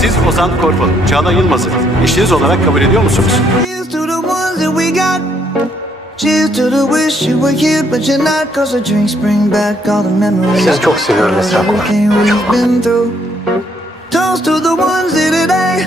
Siz Ozan Korkman, Çağla Yılmaz'ı eşiniz olarak kabul ediyor musunuz? Sizi çok seviyorum Esra Korkman. Toast to the ones that today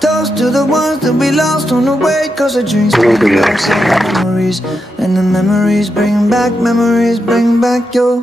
Toast to the ones that we lost on the way Cause the dreams bring back memories And the memories bring back memories Bring back your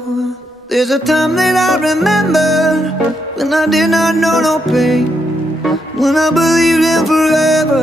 There's a time that I remember When I did not know no pain When I believed in forever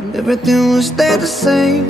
And everything would stay the same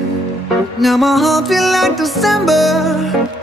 Now my heart feel like December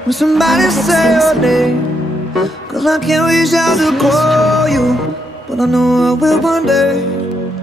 When somebody say your name Cause I can't reach out to call you But I know I will one day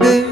hey.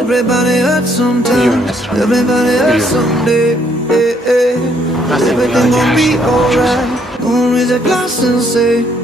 Everybody hurts sometimes Everybody hurts someday hey, hey. Everything gon' be alright Gonna raise a glass and say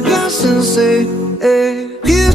bize bensinse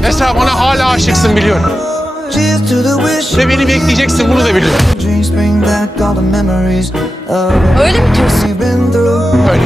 Mesela bana hala aşıksın biliyorum. Ve beni bekleyeceksin bunu da biliyorum. Öyle mi diyorsun? Öyle.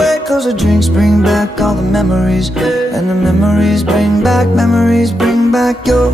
Eh? Cause the drinks bring back all the memories And the memories bring back, memories bring back your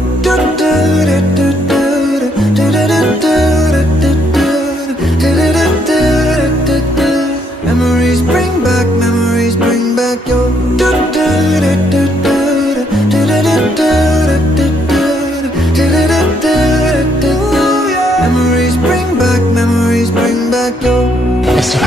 Esra.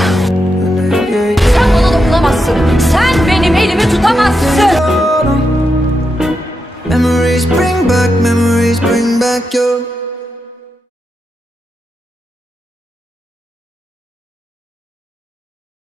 Sen bana dokunamazsın. Sen benim elimi tutamazsın.